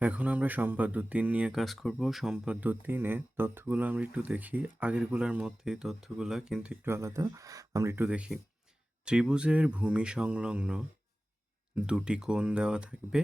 এখন আমরা সম্পাদ্য ৩ নিয়ে কাজ করব। সম্পাদ্য ৩ এ তথ্যগুলো আমরা একটু দেখি। আগেরগুলার মধ্যেই তথ্যগুলা কিন্তু একটু আলাদা। আমরা একটু দেখি। ত্রিভুজের ভূমি সংলগ্ন দুটি কোণ দেওয়া থাকবে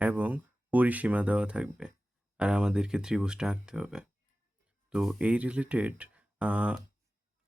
এবং পরিসীমা দেওয়া থাকবে। আর আমাদেরকে ত্রিভুজটা আঁকতে হবে। তো এই রিলেটেড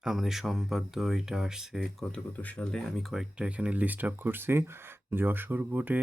আমাদের সম্পাদ্য এটা আসছে কত, কত সালে আমি কয়েকটা এখানে লিস্ট আপ করছি। যশোর বোর্ডে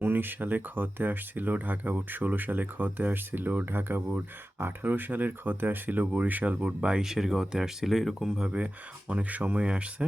১৯ সালে খ-তে আসছিল, ঢাকা বোর্ড ১৬ সালে খ-তে আসছিল, ঢাকা বোর্ড ১৮ সালের খ-তে আসছিল, বরিশাল বোর্ড ২২ এর গ-তে আসছিল। এরকমভাবে অনেক সময় আসছে।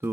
তো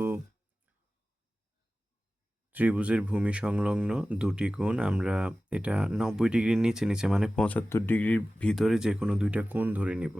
ত্রিভুজের ভূমি সংলগ্ন দুটি কোণ আমরা এটা ৯০ ডিগ্রির নিচে, নিচে মানে ৭৫ ডিগ্রির ভিতরে যে কোনো দুইটা কোণ ধরে নিব।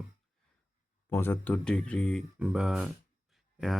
৭৫ ডিগ্রি বা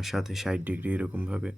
সাথে ৬০ ডিগ্রি এরকমভাবে।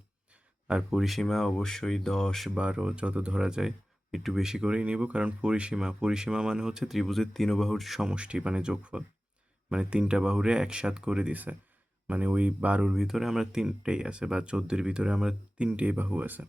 আর পরিসীমা অবশ্যই দশ বারো যত ধরা যায়। একটু বেশি করেই নিব কারণ পরিসীমা, পরিসীমা মানে হচ্ছে ত্রিভুজের তিন বাহুর সমষ্টি মানে যোগফল। মানে তিনটা বাহুরে একসাথ করে দিছে। মানে ওই বারোর ভিতরে আমরা তিনটেই আছে বা চোদ্দের ভিতরে আমরা তিনটেই বাহু আছে।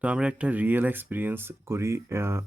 তো আমরা একটা রিয়েল এক্সপিরিয়েন্স করি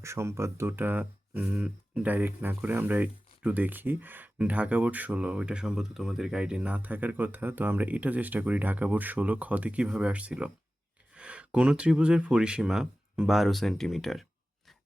সম্পাদ্যটা ডাইরেক্ট না করে আমরা একটু দেখি। ঢাকা বোর্ড ১৬ ওইটা সম্ভবত তোমাদের গাইডে না থাকার কথা। তো আমরা এটা চেষ্টা করি ঢাকা বোর্ড ১৬ খ-তে কীভাবে আসছিল। কোন ত্রিভুজের পরিসীমা ১২ সেন্টিমিটার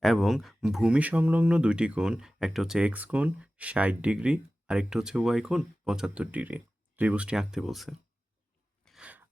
এবং ভূমি সংলগ্ন দুইটি কোণ, একটা হচ্ছে এক্স কোণ ৬০ ডিগ্রি, আরেকটা হচ্ছে ওয়াই কোণ ৭৫ ডিগ্রি। ত্রিভুজটি আঁকতে বলছে।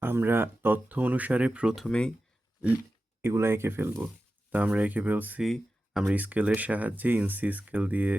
আমরা তথ্য অনুসারে প্রথমেই এগুলা এঁকে ফেলব। তো আমরা এঁকে ফেলছি, আমরা স্কেলের সাহায্যে ইঞ্চি স্কেল দিয়ে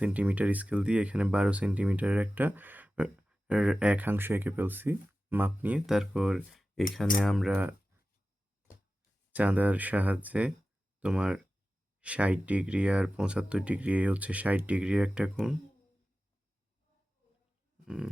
সেন্টিমিটার স্কেল দিয়ে এখানে ১২ সেন্টিমিটারের একটা একাংশ এঁকে ফেলছি, মাপ নিয়ে। তারপর এখানে আমরা চাঁদার সাহায্যে তোমার ৬০ ডিগ্রি আর ৭৫ ডিগ্রি হচ্ছে ৬০ ডিগ্রির একটা কোণ।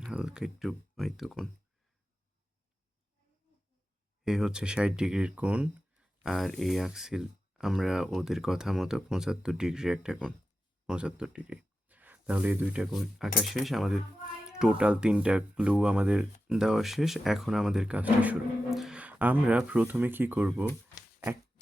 হালকা একটু হয়তো কোণ। এ হচ্ছে ৬০ ডিগ্রির কোণ। আর এই আঁকছি আমরা ওদের কথা মতো ৭৫ ডিগ্রির একটা কোণ। ৭৫ ডিগ্রি। তাহলে এই ২ টা কোণ আঁকা শেষ। আমাদের টোটাল ৩ টা ক্লু আমাদের দেওয়া শেষ। এখন আমাদের কাজটা শুরু। আমরা প্রথমে কি করব?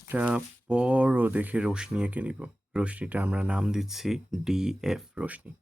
একটা বড় দেখে রশ্মি এঁকে নিব। রশ্মিটা আমরা নাম দিচ্ছি ডিএফ রশ্মি।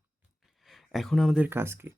এখন আমাদের কাজ কি?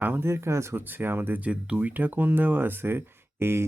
আমাদের কাজ হচ্ছে আমাদের যে ২ টা কোণ দেওয়া আছে, এই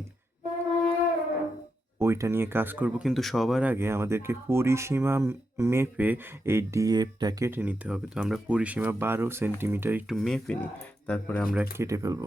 ওইটা নিয়ে কাজ করব, কিন্তু সবার আগে আমাদেরকে পরিসীমা মেপে এই ডিএফটা কেটে নিতে হবে। তো আমরা পরিসীমা ১২ সেন্টিমিটার একটু মেপে নিই। তারপরে আমরা কেটে ফেলব।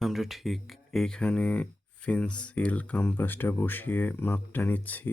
আমরা ঠিক এইখানে পেন্সিল কম্পাসটা বসিয়ে মাপটা নিচ্ছি।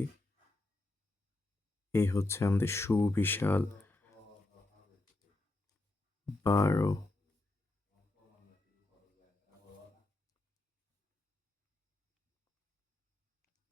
এই হচ্ছে আমাদের সুবিশাল ১২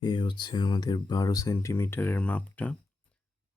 এই হচ্ছে আমাদের ১২ সেন্টিমিটারের মাপটা।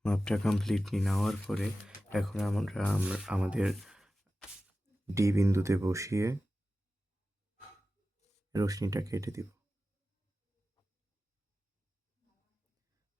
মাপটা কমপ্লিটলি নেওয়ার পরে এখন আমরা, আমাদের ডি বিন্দুতে বসিয়ে রশ্মিটা কেটে দিব।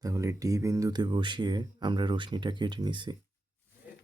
তাহলে ডি বিন্দুতে বসিয়ে আমরা রশ্মিটা কেটে নিছি।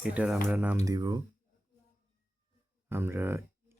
এটার আমরা নাম দিব, আমরা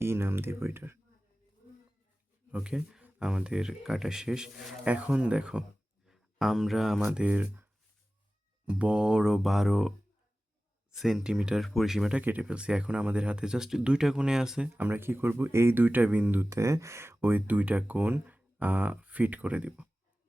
ই নাম দিব এটার। ওকে? আমাদের কাটা শেষ। এখন দেখো, আমরা আমাদের বড় ১২ সেন্টিমিটার পরিসীমাটা কেটে ফেলছি। এখন আমাদের হাতে জাস্ট দুইটা কোণে আছে। আমরা কি করব? এই দুইটা বিন্দুতে ওই ২ টা কোণ ফিট করে দিব।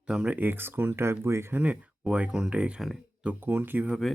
তো আমরা এক্স কোণটা আঁকবো এখানে, ওয়াই কোণটা এখানে। তো কোণ কীভাবে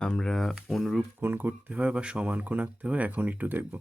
আমরা অনুরূপ কোণ করতে হয় বা সমান কোণ আঁকতে হয় এখন একটু দেখব।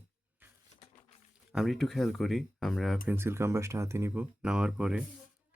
আমরা একটু খেয়াল করি। আমরা পেন্সিল কম্পাসটা হাতে নিব। নেওয়ার পরে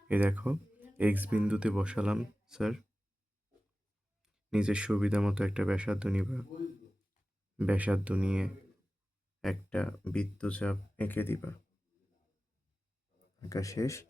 এ দেখো এক্স বিন্দুতে বসালাম স্যার। নিজের সুবিধা মতো একটা ব্যাসার্ধ নিবা। ব্যাসার্ধ নিয়ে একটা বৃত্তচাপ এঁকে দিবা। আঁকা শেষ।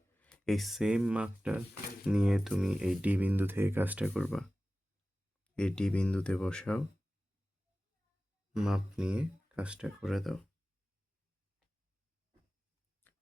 এই সেম মাপটা নিয়ে তুমি এই ডি বিন্দু থেকে কাজটা করবা। এই ডি বিন্দুতে বসাও। মাপ নিয়ে কাজটা করে দাও।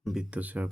বৃত্তচাপ।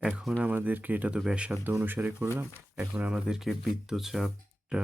এখন আমাদেরকে এটা তো ব্যাসার্ধ অনুসারে করলাম। এখন আমাদেরকে বৃত্তচাপটা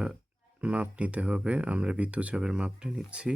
মাপ নিতে হবে। আমরা বৃত্তচাপের মাপটা নিচ্ছি।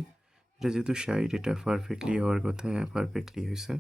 এটা যেহেতু ৬০ এটা পারফেক্টলি হওয়ার কথা। হ্যাঁ, পারফেক্টলি হয়েছে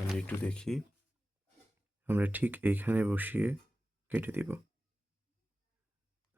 আমরা একটু দেখি। আমরা ঠিক এইখানে বসিয়ে কেটে দিব।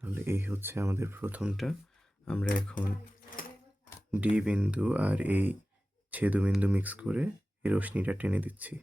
তাহলে এই হচ্ছে আমাদের প্রথমটা আমরা এখন ডি বিন্দু আর এই ছেদু বিন্দু মিক্স করে এই রশ্মিটা টেনে দিচ্ছি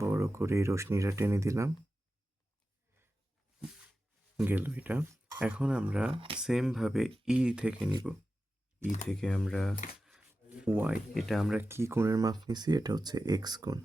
বড় করে এই রশ্মিটা টেনে দিলাম গেল এটা। এখন আমরা সেম ভাবে ই থেকে নিব। ই থেকে আমরা ওয়াই এটা আমরা কি কোণের মাপ নিছি? এটা হচ্ছে এক্স কোণ।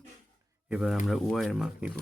এবার আমরা ওয়াই এর মাপ নিব।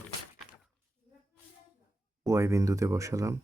ওয়াই বিন্দুতে বসালাম।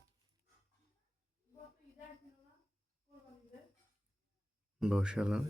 বসালাম।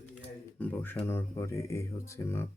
বসানোর পরে এই হচ্ছে মাপ।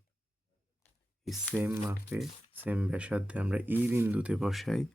এই সেম মাপে সেম ব্যাসার্ধে আমরা ই বিন্দুতে বসাই।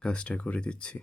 কাজটা করে দিচ্ছি।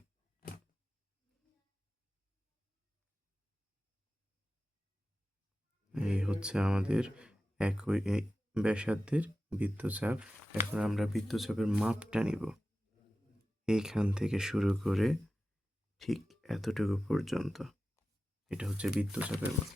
এই হচ্ছে আমাদের একই ব্যাসার্ধের বৃত্তচাপ। এখন আমরা বৃত্তচাপের মাপটা নিব। এইখান থেকে শুরু করে ঠিক এতটুকু পর্যন্ত। এটা হচ্ছে বৃত্তচাপের মাপ।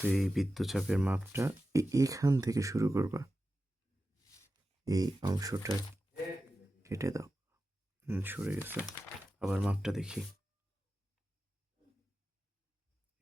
তো এই বৃত্তচাপের মাপটা এখান থেকে শুরু করবা। এই অংশটা কেটে দাও। সরে গেছে। আবার মাপটা দেখি।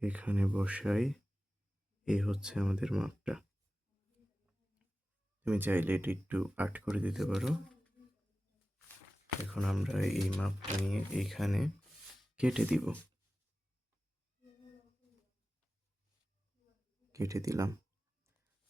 এখানে বসাই। এই হচ্ছে আমাদের মাপটা। তুমি চাইলে এটি একটু আট করে দিতে পারো। এখন আমরা এই মাপটা নিয়ে এইখানে কেটে দিব। কেটে দিলাম।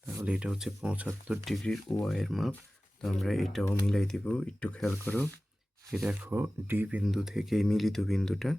তাহলে এটা হচ্ছে পঁচাত্তর ডিগ্রির ওয়াই এর মাপ। তো আমরা এটাও মিলাই দিব। একটু খেয়াল করো। এই দেখো, ডি বিন্দু থেকে মিলিত বিন্দুটা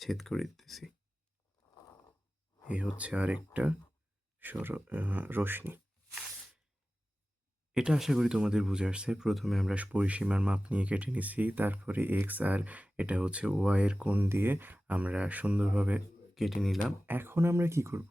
ছেদ করে দিতেছি। এই হচ্ছে আরেকটা। রশ্মি এটা আশা করি তোমাদের বুঝে আসছে। প্রথমে আমরা পরিসীমার মাপ নিয়ে কেটে নিছি, তারপরে এক্স আর এটা হচ্ছে ওয়াই এর কোণ দিয়ে আমরা সুন্দরভাবে কেটে নিলাম। এখন আমরা কি করব?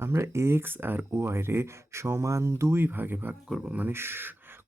আমরা এক্স আর ওয়াই রে সমান দুই ভাগে ভাগ করব মানে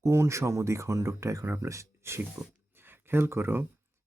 কোন সমদ্বিখণ্ডকটা এখন আমরা শিখব। খেয়াল করো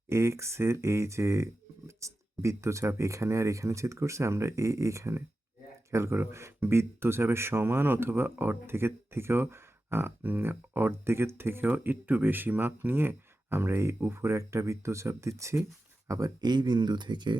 এক্সের এই যে বৃত্তচাপ এখানে আর এখানে ছেদ করছে, আমরা এই এখানে খেয়াল করো। বৃত্তচাপের সমান অথবা অর্ধেকের থেকেও অর্ধেকের থেকেও একটু বেশি মাপ নিয়ে আমরা এই উপরে একটা বৃত্তচাপ দিচ্ছি। আবার এই বিন্দু থেকে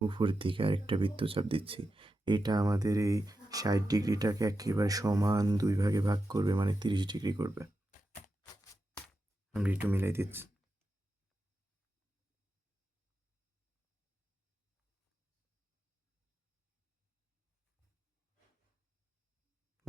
উপরের দিকে আরেকটা বৃত্তচাপ দিচ্ছি। এটা আমাদের এই ষাট ডিগ্রিটাকে একেবারে সমান দুই ভাগে ভাগ করবে মানে তিরিশ ডিগ্রি করবে। আমরা একটু মিলাই দিচ্ছি।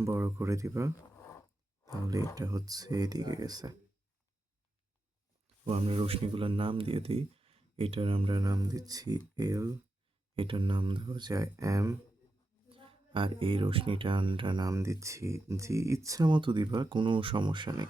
বড় করে দিবা। তাহলে এটা হচ্ছে এদিকে গেছে। ও আমরা রশ্মিগুলোর নাম দিয়ে দিই। এটার আমরা নাম দিচ্ছি এল। এটার নাম দেওয়া যায় এম। আর এই রশ্মিটা আমরা নাম দিচ্ছি জি। ইচ্ছা মতো দিবা, কোনো সমস্যা নেই।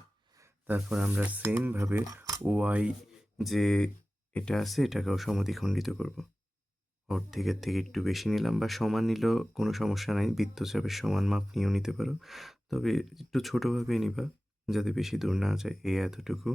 তারপর আমরা সেমভাবে ওয়াই যে এটা আছে, এটাকেও সমদ্বিখণ্ডিত করব। অর্ধেকের থেকে একটু বেশি নিলাম বা সমান নিলেও কোনো সমস্যা নাই, বৃত্তচাপের সমান মাপ নিয়েও নিতে পারো। তবে একটু ছোটোভাবে নিবা যাতে বেশি দূর না যায়, এই এতটুকু।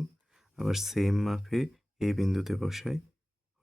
আবার সেম মাপে এই বিন্দুতে বসাই,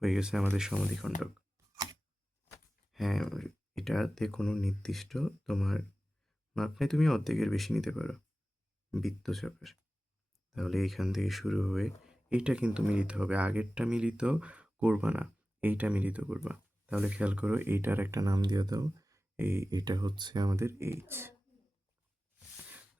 হয়ে গেছে আমাদের সমদ্বিখণ্ডক হ্যাঁ এটাতে কোনো নির্দিষ্ট তোমার মাপ নেই, তুমি অর্ধেকের বেশি নিতে পারো বৃত্তচাপের। তাহলে এইখান থেকে শুরু হয়ে এইটা কিন্তু মিলিত হবে। আগেরটা মিলিত করবা না, এইটা মিলিত করবা। তাহলে খেয়াল করো এইটার একটা নাম দিয়ে দাও। এই, এটা হচ্ছে আমাদের এইচ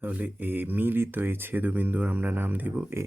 তাহলে এই মিলিত এই ছেদবিন্দুর আমরা নাম দিব এ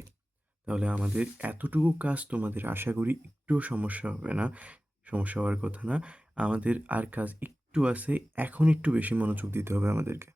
তাহলে আমাদের এতটুকু কাজ তোমাদের আশা করি একটুও সমস্যা হবে না। সমস্যা হওয়ার কথা না। আমাদের আর কাজ একটু আছে, এখন একটু বেশি মনোযোগ দিতে হবে আমাদেরকে।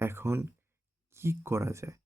এখন কি করা যায়?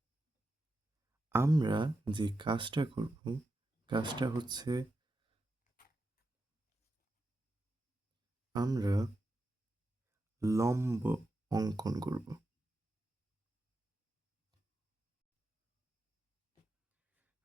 আমরা যে কাজটা করব, কাজটা হচ্ছে আমরা লম্ব অঙ্কন করব।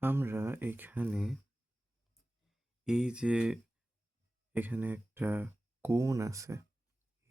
আমরা এখানে এই যে এখানে একটা কোণ আছে,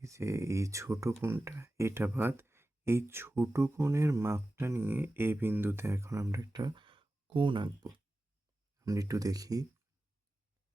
এই যে এই ছোট কোণটা, এটা বাদ, এই ছোট কোণের মাপটা নিয়ে এই বিন্দুতে এখন আমরা একটা কোণ আঁকবো। আমরা একটু দেখি।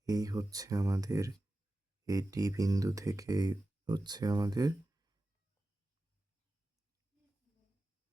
এই হচ্ছে আমাদের এই বিন্দু থেকে হচ্ছে আমাদের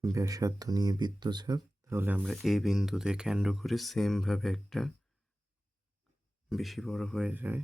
ব্যাসার্ধ নিয়ে বৃত্তচাপ। তাহলে আমরা এই বিন্দুতে কেন্দ্র করে সেমভাবে একটা বেশি বড় হয়ে যায়।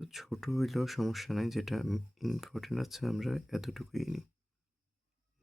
তো ছোট হইলেও সমস্যা নাই, যেটা ইম্পর্টেন্ট আছে আমরা এতটুকুই নিই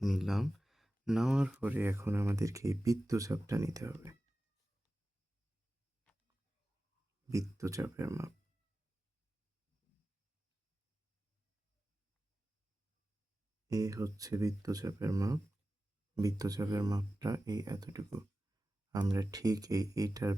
নিলাম। নেওয়ার পরে এখন আমাদেরকে এই বৃত্তচাপটা নিতে হবে। বৃত্তচাপের মাপ। এই হচ্ছে বৃত্তচাপের মাপ। বৃত্তচাপের মাপটা এই এতটুকু। আমরা ঠিক এই এটার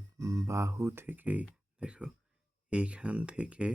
বাহু থেকেই দেখো, এইখান থেকে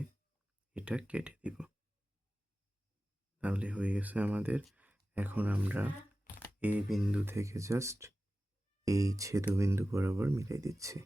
এটা কেটে দিব। তাহলে হয়ে গেছে আমাদের। এখন আমরা এই বিন্দু থেকে জাস্ট এই ছেদবিন্দু বরাবর মিলাই দিচ্ছি।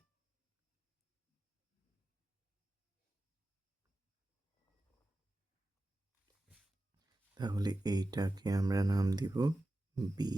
তাহলে এইটাকে আমরা নাম দিব বি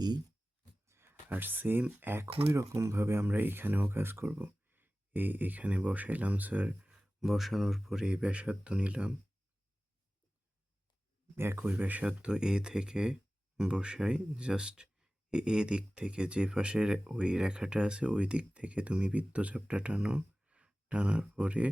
আর সেম একই রকমভাবে আমরা এখানেও কাজ করব। এই এখানে বসাইলাম স্যার বসানোর পরে এই ব্যাসার্ধ নিলাম। একই ব্যাসার্ধ এ থেকে বসাই জাস্ট এ দিক থেকে যে পাশের ওই রেখাটা আছে, ওই দিক থেকে তুমি বৃত্তচাপটা টানো। টানার পরে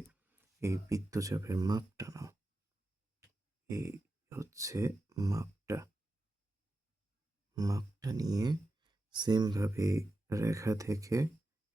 এই বৃত্তচাপের মাপ টানো এই হচ্ছে মাপটা। মাপটা নিয়ে সেমভাবে রেখা থেকে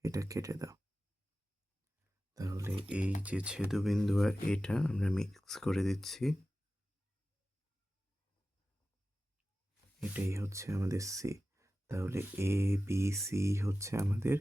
এটা কেটে দাও। তাহলে এই যে ছেদবিন্দু আর এটা আমরা মিক্স করে দিচ্ছি। এটাই হচ্ছে আমাদের সি তাহলে এ বি সি হচ্ছে আমাদের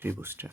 ত্রিভুজটা।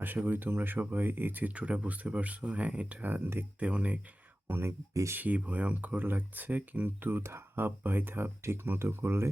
আশা করি তোমরা সবাই এই চিত্রটা বুঝতে পারছ। হ্যাঁ এটা দেখতে অনেক অনেক বেশি ভয়ঙ্কর লাগছে, কিন্তু ধাপ বাই ধাপ ঠিক মতো করলে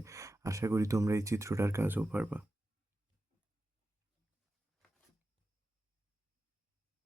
আশা করি তোমরা এই চিত্রটার কাজও পারবা।